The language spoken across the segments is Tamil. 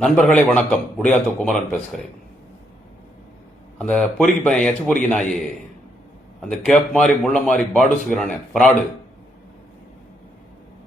நண்பர்களே வணக்கம். குடியாத்த குமரன் பேசுகிறேன். அந்த பொறுக்கி பையன் எச்ச பொறுக்கி நாயி அந்த கேப் மாதிரி முள்ள மாதிரி பாடுசுகிறானே ஃப்ராடு.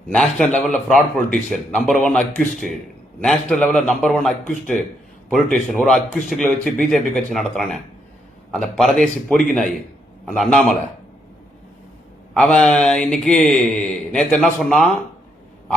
நேஷனல் லெவலில் fraud politician number one accused national லெவலில் நம்பர் ஒன் அக்யூஸ்டு பொலிட்டீஷியன். ஒரு அக்யூஸ்டுகளை வச்சு பிஜேபி கட்சி நடத்துறானே. அந்த பரதேசி பொறுக்கி நாய் அந்த அண்ணாமலை. அவன் இன்னைக்கு நேற்று என்ன சொன்னான்?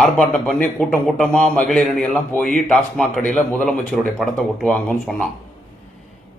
ஆர்ப்பாட்டம் பண்ணி கூட்டம் கூட்டமாக மகளிர் அணியெல்லாம் போய் டாஸ்மாக் கடையில் முதலமைச்சருடைய படத்தை ஒட்டுவாங்கன்னு சொன்னான்.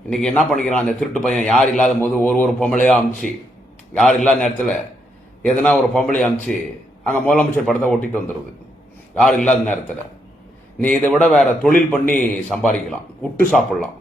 இன்றைக்கி என்ன பண்ணிக்கிறான் அந்த திருட்டு பையன்? யார் இல்லாத போது ஒரு ஒரு பொம்பளையாக அமிச்சு. யார் இல்லாத நேரத்தில் எதனா ஒரு பொம்பளை அமிச்சு அங்கே முதலமைச்சர் படத்தை ஒட்டிட்டு வந்துடுது யார் இல்லாத நேரத்தில். நீ இதை விட வேறு தொழில் பண்ணி சம்பாதிக்கலாம். விட்டு சாப்பிட்லாம்.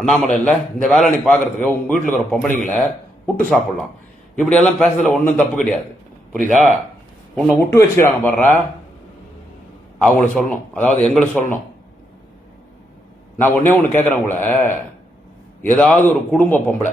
அண்ணாமலை இல்லை இந்த வேலை நீ பார்க்கறதுக்கு உங்கள் வீட்டில் இருக்கிற பொம்பளைங்களை விட்டு சாப்பிட்லாம். இப்படியெல்லாம் பேசுறதுல ஒன்றும் தப்பு கிடையாது. புரியுதா? உன்னை விட்டு வச்சுக்கிறாங்க பாடுறா அவங்கள சொல்லணும். அதாவது எங்களை சொல்லணும். நான் ஒன்றே ஒன்று கேட்குறேன் உங்களை. ஏதாவது ஒரு குடும்ப பொம்பளை.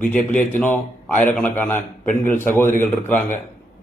பிஜேபியில் ஏற்றினோம் ஆயிரக்கணக்கான பெண்கள் சகோதரிகள் இருக்கிறாங்க.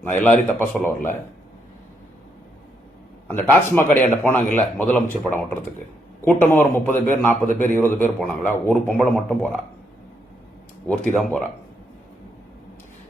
நான் எல்லாரையும் தப்பாக சொல்ல வரல. அந்த டாஸ்மாக் கடையாண்ட போனாங்கல்ல முதலமைச்சர் படம் ஓட்டுறதுக்கு. கூட்டமாக ஒரு முப்பது பேர் நாற்பது பேர் இருபது பேர் போனாங்களா? ஒரு பொம்பளை மட்டும் போகிறா ஒருத்தி தான் போகிறா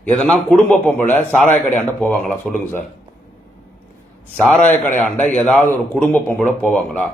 எதனா குடும்ப பொம்பளை சாராய கடையாண்ட போவாங்களா? சொல்லுங்க சார். சாராய கடையாண்ட ஏதாவது ஒரு குடும்ப பொம்பளை போவாங்களா?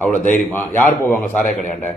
அவ்வளோ தைரியமா? யார் போவாங்க சாராய கடையாண்ட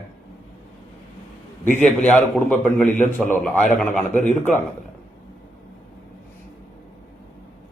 பிஜேபியில் யாரும் குடும்ப பெண்கள் இல்லைன்னு சொல்ல வரல. ஆயிரக்கணக்கான பேர் இருக்கிறாங்க அதில்.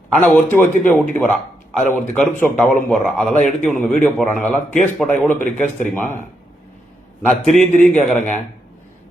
ஆனால் ஒருத்தி ஒருத்தி போய் ஓட்டிட்டு வரான் அதில் ஒருத்தி கருப்பு சோப் டவலும் போடுறான் அதெல்லாம் எடுத்து இவனுங்க வீடியோ போடுறானுங்க. அதெல்லாம் கேஸ் போட்டால் எவ்வளோ பெரிய கேஸ் தெரியுமா? நான் திரியும் திரியும் கேட்குறேங்க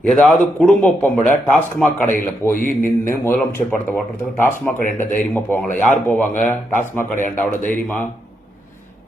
ஏதாவது குடும்ப பொம்பளை டாஸ்மாக் கடையில் போய் நின்று முதலமைச்சர் படத்தை ஓட்டுறதுக்கு டாஸ்மாக் கடையாண்ட தைரியமாக போவாங்களா? யார் போவாங்க? டாஸ்மாக் கடையாண்ட அவ்வளோ தைரியமா?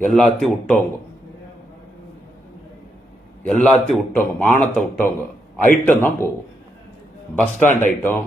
எல்லாத்தையும் விட்டவங்க. எல்லாத்தையும் விட்டவங்க. மானத்தை விட்டவங்க. ஐட்டம் தான் போகும். பஸ் ஸ்டாண்ட் ஐட்டம்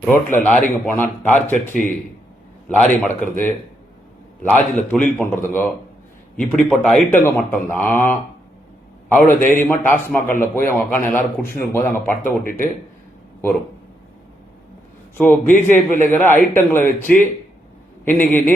ரோட்டில் லாரிங்க போனால் டார்ச் அடிச்சு லாரி மடக்கிறது. லாஜில் தொழில் பண்ணுறதுங்க இப்படிப்பட்ட ஐட்டங்க மட்டும்தான் அவ்வளோ தைரியமாக டாஸ்மாகல்ல போய் அவங்க உட்காந்து எல்லாரும் குடிச்சுன்னு இருக்கும்போது அங்கே படத்தை ஒட்டிட்டு வரும். ஸோ பிஜேபியில் இருக்கிற ஐட்டங்களை வச்சு இன்னைக்கு நீ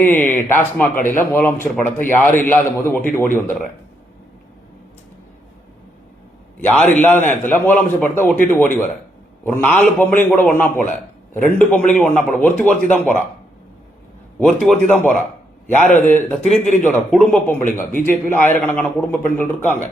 டாஸ்மாக் கடையில் முதலமைச்சர் படத்தை யாரும் இல்லாத போது ஒட்டிட்டு ஓடி வந்துடுற. யார் இல்லாத நேரத்தில் முதலமைச்சர் படத்தை ஒட்டிட்டு ஓடி வர. ஒரு நாலு பொம்பளையும் கூட ஒன்னா போல. ரெண்டு பொம்பளைங்களும் ஒன்னா போல. ஒருத்தி ஒருத்தி தான் போறா. ஒருத்தி ஒருத்தி தான் போறா. யார் அது? இந்த திரிந்து திரிஞ்சு சொல்ற குடும்ப பொம்பளைங்க. பிஜேபியில் ஆயிரக்கணக்கான குடும்ப பெண்கள் இருக்காங்க.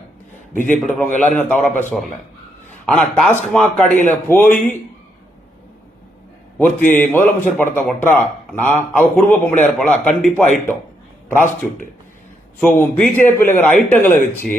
பிஜேபி இருக்கிறவங்க எல்லாரும் நான் தவறாக பேச வரல. ஆனால் டாஸ்மாக் கடையில் போய் ஒருத்தி முதலமைச்சர் படத்தை ஒட்டுறானா அவ குடும்ப பொம்பளையா இருப்பாளா? கண்டிப்பாக ஐட்டம். ப்ராஸ்டியூட்டு ஸோ உன் பிஜேபியில் இருக்கிற ஐட்டங்களை வச்சு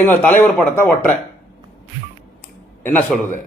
எங்கள் தலைவர் படத்தை ஒட்டுற. என்ன சொல்றது?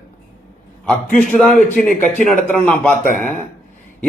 அக்யூஸ்ட் தான் வச்சு நீ கட்சி நடத்துறன்னு நான் பார்த்தேன்.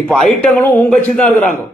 இப்போ ஐட்டங்களும் உன் கட்சி தான் இருக்கிறாங்க.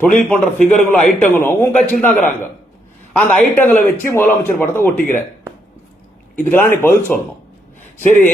தொழில் பண்ற ஃபிகர்களும் ஐட்டங்களும் உன் கட்சியில் தான் இருக்கிறாங்க. அந்த ஐட்டங்களை வச்சு முதலமைச்சர் படத்தை ஒட்டிக்கிற. இதுக்கெல்லாம் நீ பதில் சொல்லணும். சரி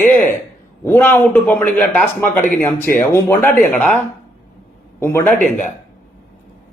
ஊரா விட்டு பொம்பளைங்கள டாஸ்மாக் கடைக்கு நீ அமிச்சு உன் பொண்டாட்டி எங்கடா? உன் பொண்டாட்டி எங்க?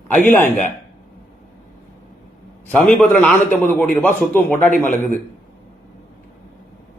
அகிலா எங்க? சமீபத்தில் நானூத்தி ஐம்பது கோடி ரூபாய் சொத்து உன் பொண்டாட்டி மேல இருக்குது.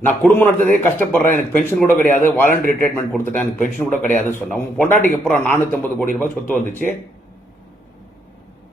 நான் குடும்பம் நடத்ததே கஷ்டப்படுறேன் எனக்கு பென்ஷன் கூட கிடையாது வாலண்டரி ரிட்டைர்மெண்ட் கொடுத்துட்டேன் எனக்கு பென்ஷன் கூட கிடையாதுன்னு சொன்னேன். உன் பொண்டாட்டிக்கு அப்புறம் நானூத்தி ஐம்பது கோடி ரூபாய் சொத்து வந்துச்சு.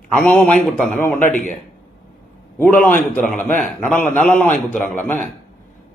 அவன் அவன் வாங்கி கொடுத்தாங்க அவன் பொண்டாட்டிக்கு. ஊடெல்லாம் வாங்கி கொடுத்துறாங்களாமே நடல நிலம்லாம் வாங்கி கொடுத்துறாங்களாமே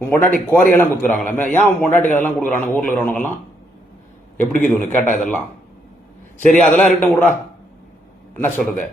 உன் பொண்டாட்டி கோரியெல்லாம் கொடுத்துறாங்களாமே ஏன் உன் பொண்டாட்டிக்கு அதெல்லாம் கொடுக்குறானுங்க? ஊரில் இருக்கிறவங்கலாம் எப்படி இது ஒன்று கேட்டா இதெல்லாம்? சரி அதெல்லாம் இருக்கட்டும் விட்றா. என்ன சொல்கிறது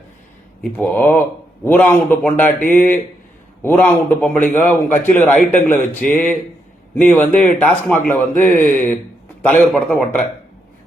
இப்போது ஊராங்குட்டு பொண்டாட்டி ஊராங்குட்டு பொம்பளைங்க உன் கட்சியில் இருக்கிற ஐட்டங்களை வச்சு நீ வந்து டாஸ்மாகில் வந்து தலைவர் படத்தை ஒட்டுற.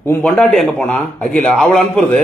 உன் பொண்டாட்டி எங்கே போனா? அகிலா அவளை அனுப்புறது?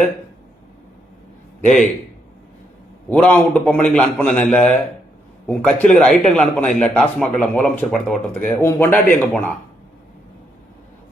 டேய் ஊராக விட்டு பொம்பளைங்களை அனுப்பினேன் இல்லை. உன் கட்சியில் இருக்கிற ஐட்டங்களை அனுப்பினேன் இல்லை. டாஸ்மாகில் முதலமைச்சர் படத்தை ஓட்டுறதுக்கு. உன் பொண்டாட்டி எங்கே போனா?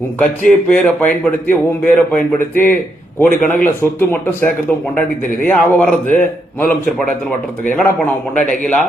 உன் கட்சி பேரை பயன்படுத்தி உன் பேரை பயன்படுத்தி கோடிக்கணக்கில் சொத்து மட்டும் சேர்க்கறது உன் பொண்டாட்டி தெரியுது. ஏன் அவள் வர்றது முதலமைச்சர் படத்தில் ஓட்டுறதுக்கு? எங்கடா போனா உன் பொண்டாட்டி அகிலா?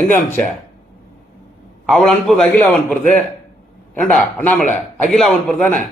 எங்கே அமிச்ச? அவள் அனுப்புறது அகிலா அனுப்புறது. ஏண்டா அண்ணாமலை? அகிலா அனுப்புறது தானே?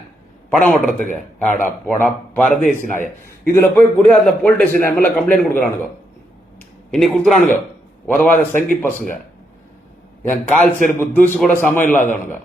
படம் ஓட்டுறதுக்கு. ஆடா போடா பரதேசி நாய. இதில் போய் கூடிய அந்த போலீஸ் ஸ்டேஷன் எம்எல்ஏ கம்ப்ளைண்ட் கொடுக்குறானுங்க. இன்னைக்கு கொடுத்துறானுங்க. உதவாத சங்கி பசங்க. என் கால் செருப்பு தூசு கூட சமம் இல்லாதவனுங்க.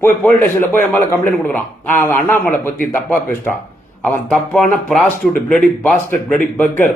போய் போலீஸ் ஸ்டேஷனில் போய் என் மேலே கம்ப்ளைண்ட் கொடுக்குறான் அவன் அண்ணாமலை பற்றி தப்பாக பேசிட்டான். அவன் தப்பான prostitute bloody bastard bloody fucker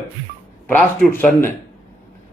prostitute சன்னு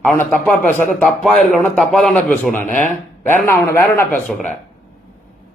அவனை தப்பாக பேசாத தப்பாக இருக்கிறவன தப்பாக தானே பேசுவேன் நான். வேற என்ன அவனை வேற என்ன பேச சொல்கிறேன்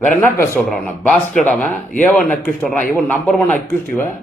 வேற என்ன பேச சொல்றான் அவனை பாஸ்டட் அவன் ஏவன் அக்யூஸ்ட் சொல்றான் இவன் நம்பர் ஒன் அக்யூஸ்ட் இவன்.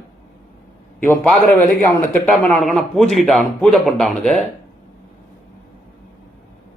இவன் பாக்குற வேலைக்கு அவனை திட்டாம அவனுக்கு பூஜிக்கிட்டான் அவனுக்கு பூஜை பண்ணிட்டான் அவனுக்கு.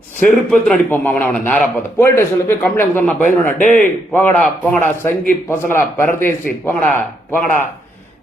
செருப்பத்து நடிப்போம் அவனை அவனை நேரா பார்த்த. போலீஸ் ஸ்டேஷனில் போய் கம்ப்ளைண்ட் கொடுத்தா நான் பயந்துடா டேய் போங்கடா போங்கடா சங்கி பசங்களா பரதேசி போங்கடா போங்கடா.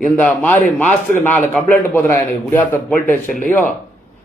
இந்த மாதிரி மாசத்துக்கு நாலு கம்ப்ளைண்ட் போதுடா எனக்கு குடியாத்த போலீஸ் ஸ்டேஷன்லயும்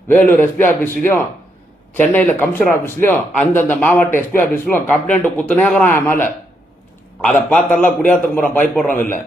வேலூர் எஸ்பி ஆபீஸ்லயும் சென்னையில் கமிஷனர் ஆஃபீஸ்லையும் அந்தந்த மாவட்ட எஸ்பி ஆஃபீஸ்லையும் கம்ப்ளைண்ட்டு குத்துனேங்கிறான் என் மேலே. அதை பார்த்தெல்லாம் குடியாத்தக்கு முறை பயப்படுறோம் இல்லை.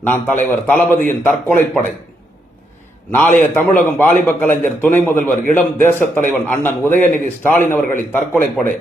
நான் தலைவர் தளபதியின் தற்கொலைப்படை நாளைய தமிழகம் வாலிப கலைஞர் துணை முதல்வர் இளம் தேச தலைவன் அண்ணன் உதயநிதி ஸ்டாலின் அவர்களின் தற்கொலைப்படை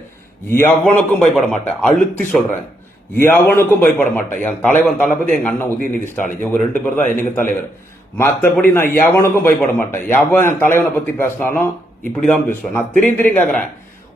எவனுக்கும் பயப்பட மாட்டேன். அழுத்தி சொல்றேன். எவனுக்கும் பயப்பட மாட்டேன். என் தலைவன் தளபதி எங்க அண்ணன் உதயநிதி ஸ்டாலின். இவங்க ரெண்டு பேர் தான் எனக்கு தலைவர். மற்றபடி நான் எவனுக்கும் பயப்பட மாட்டேன். எவன் என் தலைவனை பத்தி பேசினாலும் இப்படிதான் பேசுவேன். நான் திரும்பி திரும்பி கேட்குறேன்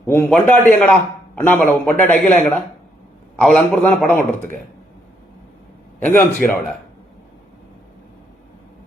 உன் பொண்டாட்டி எங்கடா? அண்ணாமலை உன் பொண்டாட்டி அகில எங்கடா? அவளை அனுப்புறதானே படம் ஓட்டுறதுக்கு? எங்க அனுப்பிச்சுக்கிற அவளை?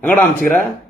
எங்கடா அனுப்பிச்சிக்கிற?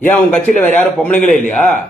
ஏன் உன் கட்சியில வேற யாரும் பொம்பளைங்களே இல்லையா?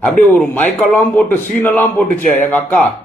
அப்படியே ஒரு மைக்கெல்லாம் போட்டு சீனெல்லாம் போட்டுச்சே எங்க அக்கா.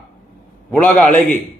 உலக அழகி.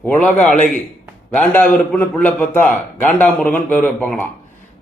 உலக அழகி. வேண்டா விருப்புன்னு பிள்ளை பார்த்தா காண்டா முருகன் பேர் வைப்பாங்களாம்.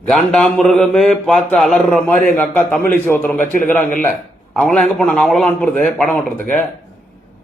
காண்டாமிருகமே பார்த்து அலறுற மாதிரி எங்கள் அக்கா தமிழிசை ஒருத்தவங்க கட்சியில் இருக்கிறாங்கல்ல அவங்களாம் எங்கே போனாங்க? அவங்களாம் அனுப்புறது படம் ஓட்டுறதுக்கு.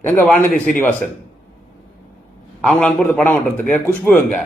எங்கே வானதி சீனிவாசன்? அவங்கள அனுப்புறது படம் ஓட்டுறதுக்கு. குஷ்பு எங்க?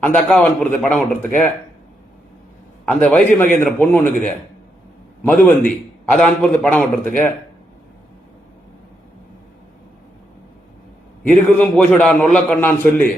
அந்த அக்காவை அனுப்புறது படம் ஓட்டுறதுக்கு. அந்த வைஜி மகேந்திர பொண்ணு ஒன்றுக்குது மதுவந்தி அதை அனுப்புறது படம் ஓட்டுறதுக்கு. இருக்கிறதும் போச்சுடா நொல்ல கண்ணான்னு சொல்லி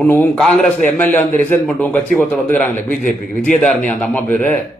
ஒன்றும் காங்கிரஸில் எம்எல்ஏ வந்து ரிசைன் பண்ணிட்டு கட்சி ஒருத்தர் வந்துக்கிறாங்களே பிஜேபிக்கு விஜயதாரணி அந்த அம்மா பேர்.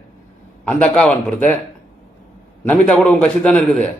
அந்த அக்காவை அனுப்புறது. நமிதா கூட உங்கள் கட்சி தானே இருக்குது.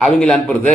அவங்கள அனுப்புறது.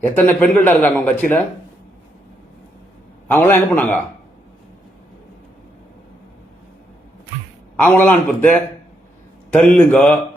எத்தனை பெண்கள்டா இருக்காங்க உங்கள் கட்சியில்? அவங்களாம் எங்கே போனாங்க? அவங்களெல்லாம் அனுப்புறது. தள்ளுங்க.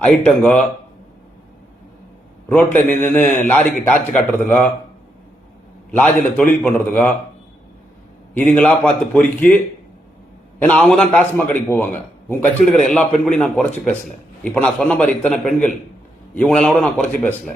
ஐட்டங்க. ரோட்டில் நின்று லாரிக்கு டார்ச் காட்டுறதுங்க. லாஜில் தொழில் பண்ணுறதுக்கோ இதுங்களா பார்த்து பொறுக்கி ஏன்னா அவங்க தான் டாஸ்மாக் கடைக்கு போவாங்க. உங்கள் கட்சியில் இருக்கிற எல்லா பெண்களையும் நான் குறைச்சி பேசலை. இப்போ நான் சொன்ன மாதிரி இத்தனை பெண்கள் இவங்களெல்லாம் கூட நான் குறைச்சி பேசலை.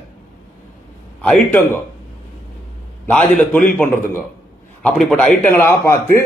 ஐட்டங்க லாஜில் தொழில் பண்ணுறதுங்கோ அப்படிப்பட்ட ஐட்டங்களாக பார்த்து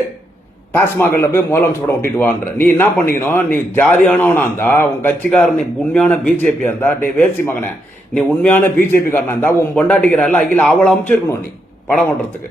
டாஸ்மாகல்ல போய் முதலமைச்சர் படம் ஒட்டிட்டு வான்ற. நீ என்ன பண்ணிக்கணும்? நீ ஜாதியானவனா இருந்தா உன் கட்சிக்காரன் நீ உண்மையான பிஜேபியா இருந்தா டே வேசி மகனே நீ உண்மையான பிஜேபி காரனா இருந்தா உன் பொண்டாட்டிக்கிறாள் அகில அவளை அமைச்சிருக்கணும் நீ. படம் பண்ணுறதுக்கு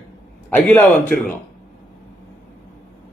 அகிலாவை அமைச்சிருக்கணும்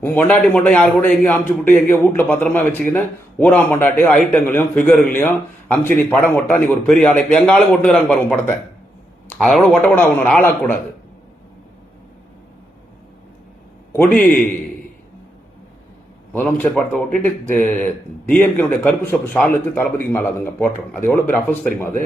உன் பொண்டாட்டி மட்டும் யார் கூட எங்கேயும் அமுச்சு விட்டு எங்கேயோ வீட்டில் பத்திரமா வச்சுக்கின்னு ஊராம் பொண்டாட்டியும் ஐட்டங்களையும் ஃபிகர்களையும் அமுச்சு நீ படம் ஒட்டா நீ ஒரு பெரிய ஆளை. இப்போ எங்க ஒட்டுக்கிறாங்க பாருங்க உன் படத்தை. அதை கூட ஒட்டக்கூடாது ஒன்று ஆளாகக்கூடாது கொடி முதலமைச்சர் படத்தை ஒட்டிட்டு டிஎம்கேனுடைய கருப்பு சோப்பு ஷால் எடுத்து தளபதிக்கு மேலே அதுங்க போட்டுறோம் அது எவ்வளோ பேர் அஃபஸ் தெரியுமா அது?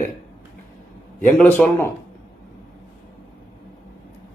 எங்களை சொல்லணும்.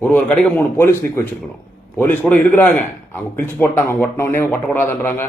ஒரு ஒரு கடைக்கு மூணு போலீஸ் நிற்க வச்சுருக்கணும். போலீஸ் கூட இருக்கிறாங்க. அவங்க கிழிச்சு போட்டாங்க. அவங்க ஒட்டினவனே ஒட்டக்கூடாதுன்றாங்க.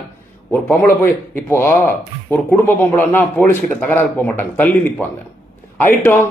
ஒரு பொம்பளை போய் இப்போ ஒரு குடும்ப பொம்பளைன்னா போலீஸ் கிட்ட தகராறு போக மாட்டாங்க. தள்ளி நிற்பாங்க ஐட்டம்.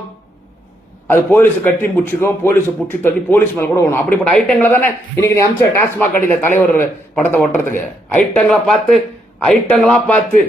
அது போலீஸ் கட்டி பிடிச்சிக்கும் போலீஸ் பிடிச்சி தள்ளி போலீஸ் மேலே கூட ஒன்று அப்படிப்பட்ட ஐட்டங்களை தானே இன்னைக்கு நீ அமிச்ச டாஸ்மாக் கடையில் தலைவர் படத்தை ஒட்டுறதுக்கு. ஐட்டங்களை பார்த்து ஐட்டங்களாக பார்த்து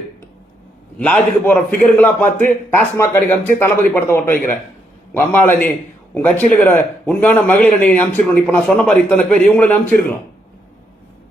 லாஜுக்கு போகிற ஃபிகருங்களா பார்த்து டாஸ்மாக் கடைக்கு அமிச்சு தளபதி படத்தை ஒட்ட வைக்கிற. உங்கள் அம்மாவில் நீ உங்க கட்சியில் இருக்கிற உண்மையான மகளிரை நீ அமைச்சிருக்கணும் இப்போ நான் சொன்ன மாதிரி இத்தனை பேர் இவங்களை அமைச்சிருக்கணும்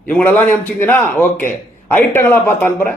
இவங்களெல்லாம் நீ அமிச்சிருந்தீங்கன்னா ஓகே. ஐட்டங்களா பார்த்து அனுப்புற.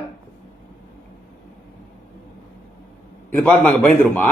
இது பார்த்து நாங்க பயந்துருமா?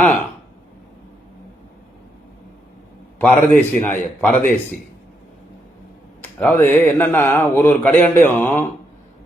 பரதேசி நாய பரதேசி. அதாவது என்னன்னா ஒரு ஒரு கடையாண்டையும்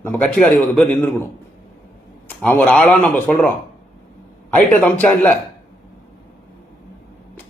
நம்ம கட்சிக்காரர்களுக்கு இருபது பேர் நின்றுக்கணும் அவன் ஒரு ஆளான்னு நம்ம சொல்றோம். ஐட்டத்தை அமிச்சான் இல்லை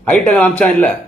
ஐட்டங்கள் அமிச்சான் இல்ல.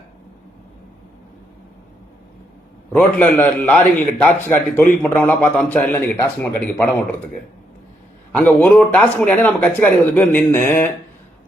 ரோட்ல லாரிங்களுக்கு டார்ச் காட்டி தொழில் பண்றவங்களா பார்த்து அமிச்சா இல்ல நீங்க டாஸ்மாக் கடைக்கு படம் ஓட்டுறதுக்கு அங்க ஒரு ஒரு டாஸ்க் முடியாது நம்ம கட்சிக்கார ஒரு பேர் நின்று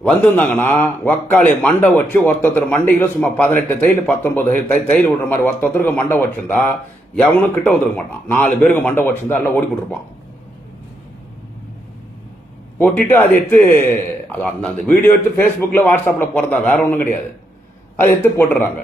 வந்திருந்தாங்கன்னா ஒக்காளி மண்டை வச்சு ஒருத்தர் மண்டையில சும்மா பதினெட்டு தையல் பத்தொன்பது தை- தையல் விடுற மாதிரி ஒருத்தருக்கு மண்டை வச்சிருந்தா எவனும் கிட்ட வந்துருக்க மாட்டான். நாலு பேருக்கு மண்டை வச்சிருந்தா எல்லாம் ஓடி போட்டுருப்பான். ஒட்டிட்டு அதை எடுத்து அது அந்த அந்த வீடியோ எடுத்து ஃபேஸ்புக்கில் வாட்ஸ்அப்பில் போகிறதா வேற ஒன்றும் கிடையாது. அதை எடுத்து போட்டுடுறாங்க.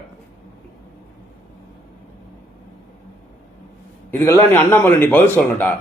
இதுக்கெல்லாம் நீ அண்ணாமலை நீ பதில் சொல்லணும்டா.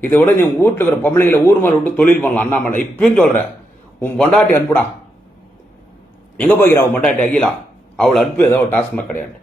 இதை விட நீ வீட்டில் இருக்கிற பொம்பளைங்களை ஊர் மேலே விட்டு தொழில் பண்ணலாம் அண்ணாமலை. இப்பயும் சொல்கிற உன் பொண்டாட்டி அனுப்புடா எங்கே போகிறா உன் பொண்டாட்டி அகிலா? அவளை அனுப்பு ஏதோ ஒரு டாஸ்மாக் கிடையாது.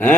ஆ?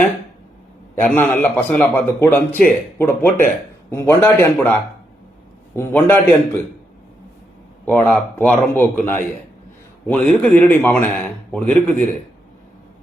யாருன்னா நல்லா பசங்களாக பார்த்து கூட அனுப்பிச்சு கூட போட்டு உன் பொண்டாட்டி அனுப்புடா உன் பொண்டாட்டி அனுப்பு. போடா புறம்போக்கு நாய. உனக்கு இருக்குது இருடி மவனே உனக்கு இருக்குது இரு.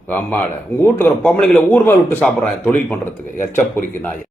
அம்மாட உங்கள் வீட்டுக்கு பொம்பளைங்களை ஊர் மேல விட்டு சாப்பிட்றான் தொழில் பண்ணுறதுக்கு எச்ச பொறிக்கு